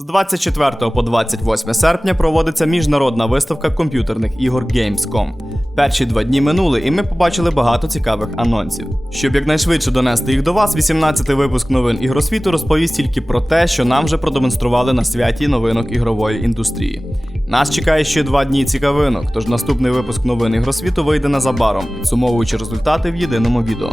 З 24 по 28 серпня проводиться міжнародна виставка комп'ютерних ігор Gamescom. Перші два дні минули, і ми побачили багато цікавих анонсів. Щоб якнайшвидше донести їх до вас, 18-й випуск новин ігросвіту розповість тільки про те, що нам вже продемонстрували на святі новинок ігрової індустрії. Нас чекає ще два дні цікавинок, тож наступний випуск новин ігросвіту вийде незабаром, підсумовуючи результати в єдиному відео.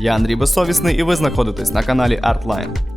Я Андрій Безсовісний, і ви знаходитесь на каналі Artline.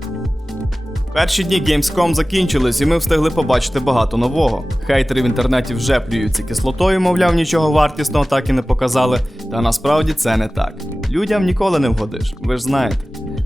Перші дні Gamescom закінчились, і ми встигли побачити багато нового. Хейтери в інтернеті вже плюються кислотою, мовляв, нічого вартісного так і не показали. Та насправді це не так. Людям ніколи не вгодиш, ви ж знаєте.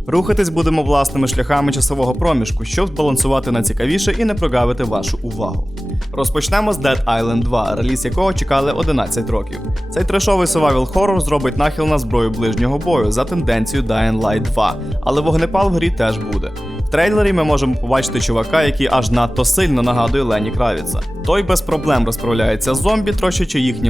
Рухатись будемо власними шляхами часового проміжку, щоб збалансувати на цікавіше і не прогавити вашу увагу. Розпочнемо з Dead Island 2, реліз якого чекали 11 років. Цей трешовий survival хоррор зробить нахил на зброю ближнього бою за тенденцією Dying Light 2, але вогнепал в грі теж буде. Трейлері ми можемо побачити чувака, який аж надто сильно нагадує Лені Кравіца. Той без проблем розправляється з зомбі, трощачи їхні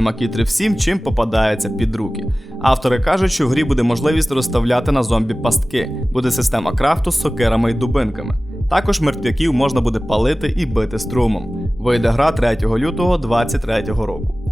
макітри всім, чим попадається під руки. Автори кажуть, що в грі буде можливість розставляти на зомбі пастки, буде система крафту з сокирами й дубинками. Також мертвяків можна буде палити і бити струмом. Вийде гра 3 лютого 2023 року.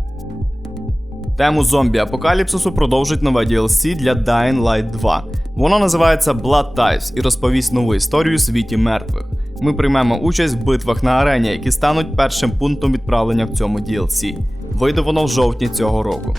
Тему зомбі апокаліпсису продовжить нове DLC для Dying Light 2. Воно називається Blood Ties і розповість нову історію світі мертвих. Ми приймемо участь в битвах на арені, які стануть першим пунктом відправлення в цьому DLC. Вийде воно в жовтні цього року.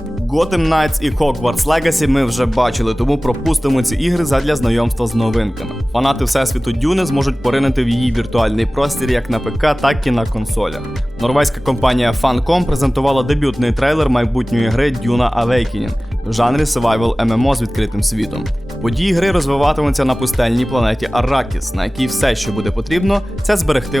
Gotham Knights і Hogwarts Legacy ми вже бачили, тому пропустимо ці ігри задля знайомства з новинками. Фанати всесвіту Дюни зможуть поринити в її віртуальний простір як на ПК, так і на консолях. Норвезька компанія Funcom презентувала дебютний трейлер майбутньої гри Duna Awakening в жанрі Survival MMO з відкритим світом. Події гри розвиватимуться на пустельній планеті Арракіс, на якій все, що буде потрібно, це зберегти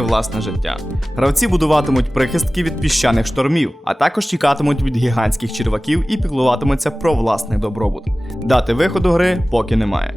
власне життя. Гравці будуватимуть прихистки від піщаних штормів, а також тікатимуть від гігантських черваків і піклуватимуться про власний добробут. Дати виходу гри поки немає.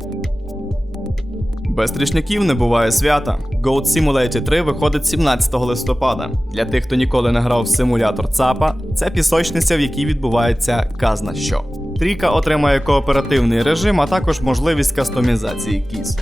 Без трішняків не буває свята. Goat Simulator 3 виходить 17 листопада. Для тих, хто ніколи не грав в симулятор ЦАПа, це пісочниця, в якій відбувається казна що. Трійка отримає кооперативний режим, а також можливість кастомізації кіз.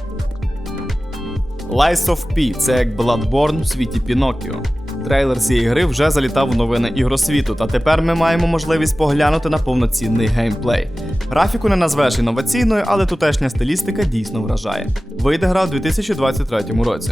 Lies of P це як Bloodborne в світі Пінокіо. Трейлер цієї гри вже залітав в новини ігросвіту, та тепер ми маємо можливість поглянути на повноцінний геймплей. Графіку не назвеш інноваційною, але тутешня стилістика дійсно вражає. Вийде гра у 2023 році.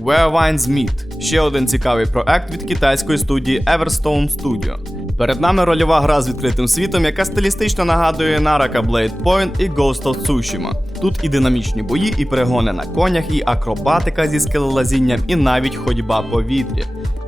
Where Wines Meet ще один цікавий проект від китайської студії Everstone Studio. Перед нами рольова гра з відкритим світом, яка стилістично нагадує Naraka Blade Point і Ghost of Tsushima. Тут і динамічні бої, і перегони на конях, і акробатика зі скелелазінням, і навіть ходьба по вітрі.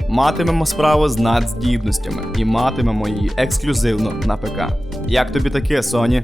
Матимемо справу з надздібностями і матимемо її ексклюзивно на ПК. Як тобі таке, Sony?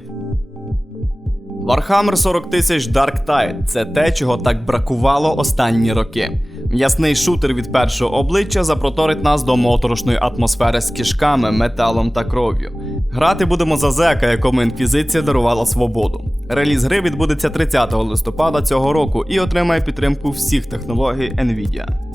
Warhammer 40 тисяч Dark Tide – це те, чого так бракувало останні роки. М'ясний шутер від першого обличчя запроторить нас до моторошної атмосфери з кішками, металом та кров'ю. Грати будемо за зека, якому інквізиція дарувала свободу. Реліз гри відбудеться 30 листопада цього року і отримає підтримку всіх технологій Nvidia.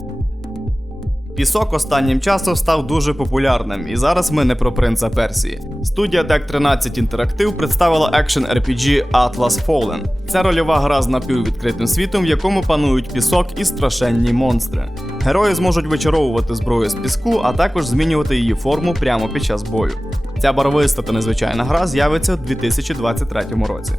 Пісок останнім часом став дуже популярним, і зараз ми не про принца Персії. Студія Deck 13 Interactive представила екшен RPG Atlas Fallen. Це рольова гра з напіввідкритим світом, в якому панують пісок і страшенні монстри. Герої зможуть вичаровувати зброю з піску, а також змінювати її форму прямо під час бою. Ця барвиста та незвичайна гра з'явиться у 2023 році.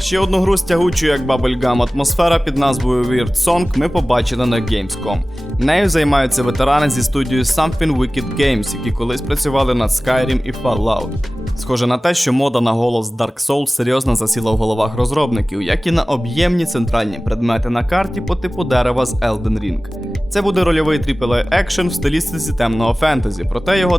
Ще одну гру з тягучою як Bubblegum атмосфера під назвою Weird Song ми побачили на Gamescom. Нею займаються ветерани зі студією Something Wicked Games, які колись працювали над Skyrim і Fallout. Схоже на те, що мода на голос Dark Souls серйозно засіла в головах розробників, як і на об'ємні центральні предмети на карті по типу дерева з Elden Ring. Це буде рольовий AAA екшен в стилістиці темного фентезі, проте його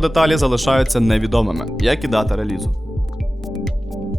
деталі залишаються невідомими, як і дата релізу.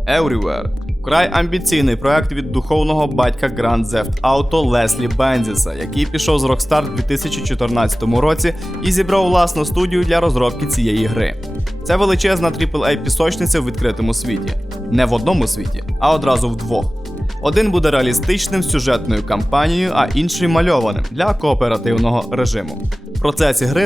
Everywhere Вкрай амбіційний проект від духовного батька Grand Theft Auto Леслі Бензіса, який пішов з Rockstar в 2014 році і зібрав власну студію для розробки цієї гри. Це величезна AAA пісочниця в відкритому світі. Не в одному світі, а одразу в двох. Один буде реалістичним сюжетною кампанією, а інший мальованим для кооперативного режиму. В процесі гри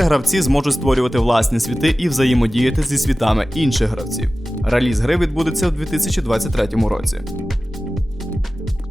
гравці зможуть створювати власні світи і взаємодіяти зі світами інших гравців. Реліз гри відбудеться у 2023 році.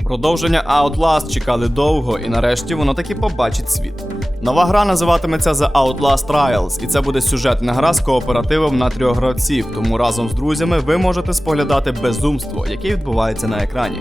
Продовження Outlast чекали довго, і нарешті воно таки побачить світ. Нова гра називатиметься The Outlast Trials, і це буде сюжетна гра з кооперативом на трьох гравців, тому разом з друзями ви можете споглядати безумство, яке відбувається на екрані.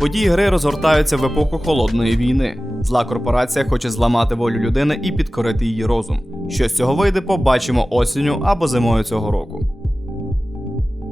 Події гри розгортаються в епоху холодної війни. Зла корпорація хоче зламати волю людини і підкорити її розум. Що з цього вийде, побачимо осінню або зимою цього року.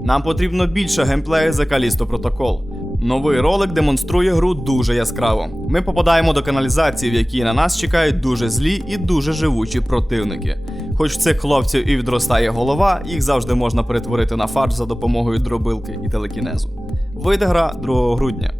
Нам потрібно більше геймплею за Callisto Protocol. Новий ролик демонструє гру дуже яскраво. Ми попадаємо до каналізації, в якій на нас чекають дуже злі і дуже живучі противники. Хоч в цих хлопців і відростає голова, їх завжди можна перетворити на фарш за допомогою дробилки і телекінезу. Вийде гра 2 грудня.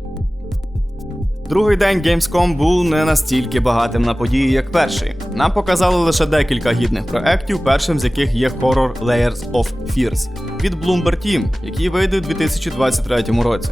Другий день Gamescom був не настільки багатим на події, як перший. Нам показали лише декілька гідних проєктів, першим з яких є Horror Layers of Fears від Bloomberg Team, який вийде у 2023 році.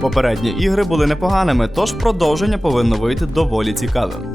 Попередні ігри були непоганими, тож продовження повинно вийти доволі цікавим.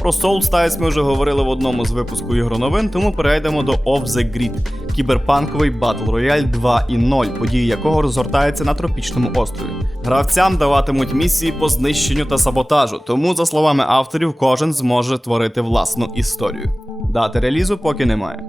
Про Soul Styles ми вже говорили в одному з випусків ігроновин, тому перейдемо до Off the Grid – кіберпанковий Battle Royale 2.0, події якого розгортаються на тропічному острові. Гравцям даватимуть місії по знищенню та саботажу, тому, за словами авторів, кожен зможе творити власну історію. Дати релізу поки немає.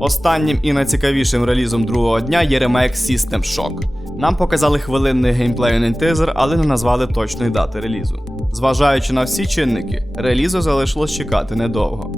Останнім і найцікавішим релізом другого дня є ремейк System Shock. Нам показали хвилинний геймплейний тизер, але не назвали точної дати релізу. Зважаючи на всі чинники, релізу залишилось чекати недовго.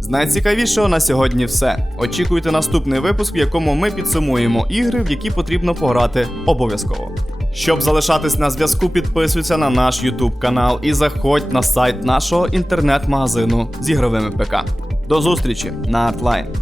З найцікавішого на сьогодні все. Очікуйте наступний випуск, в якому ми підсумуємо ігри, в які потрібно пограти обов'язково. Щоб залишатись на зв'язку, підписуйся на наш YouTube канал і заходь на сайт нашого інтернет-магазину з ігровими ПК. До зустрічі на Artline!